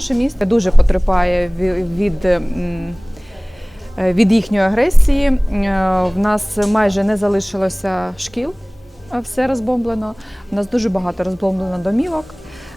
Наше місто дуже потерпає від. е, Від їхньої агресії Е, в нас майже не залишилося шкіл, все розбомблено. У нас дуже багато розбомблено домівок,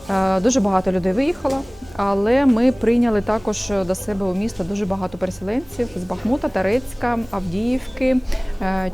е, дуже багато людей виїхало. Але ми прийняли також до себе у місто дуже багато переселенців з Бахмута, Тарецька, Авдіївки,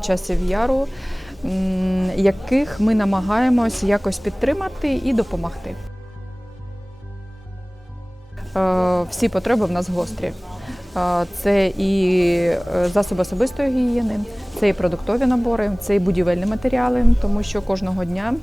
Часів Яру, яких ми намагаємось якось підтримати і допомогти. Е, Всі потреби в нас гострі. Е, Це і е, засоби особистої гігієни, це і продуктові набори, це і будівельні матеріали, тому що кожного дня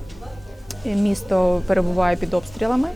місто перебуває під обстрілами.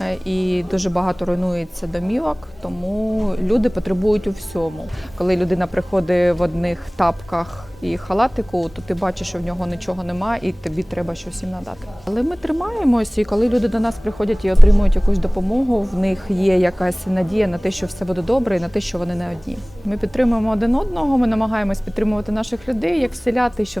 Е, І дуже багато руйнується домівок, тому люди потребують у всьому. Коли людина приходить в одних тапках і халатику, то ти бачиш, що в нього нічого нема, і тобі треба щось їм надати. Але ми тримаємось, і коли люди до нас приходять і отримують якусь допомогу, в них є якась надія на те, що все буде добре, і на те, що вони не одні. Ми підтримуємо один одного. Ми намагаємось підтримувати наших людей, як вселяти, що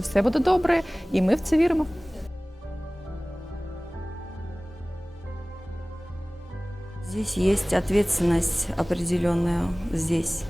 все буде добре, і ми в це віримо. Здесь есть ответственность определенная. Здесь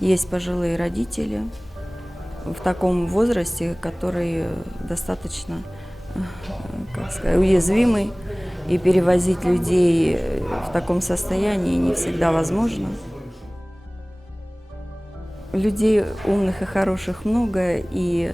есть пожилые родители в таком возрасте, который достаточно как сказать, уязвимый. И перевозить людей в таком состоянии не всегда возможно. Людей умных и хороших много, и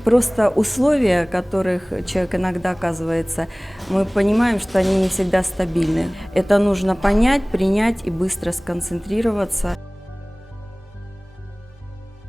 просто условия, которых человек иногда оказывается, мы понимаем, что они не всегда стабильны. Это нужно понять, принять и быстро сконцентрироваться.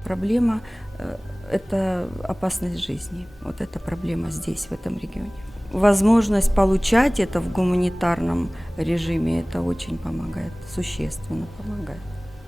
Проблема э, – это опасность жизни. Вот эта проблема здесь, в этом регионе. Возможность получать это в гуманитарном режиме, это очень помогает, существенно помогает.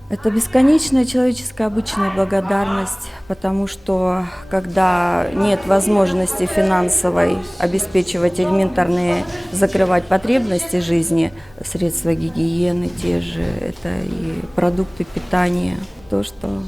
Это бесконечная человеческая обычная благодарность, потому что когда нет возможности финансовой обеспечивать элементарные, закрывать потребности жизни, средства гигиены те же, это и продукты питания, то, что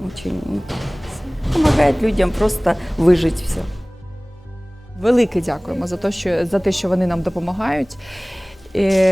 очень ну, помогает людям просто выжить все. Велике дякуємо за те, що за те, що вони нам допомагають.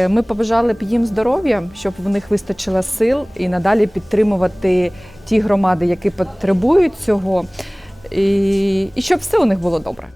Ми побажали б їм здоров'я, щоб в них вистачило сил і надалі підтримувати ті громади, які потребують цього, і, і щоб все у них було добре.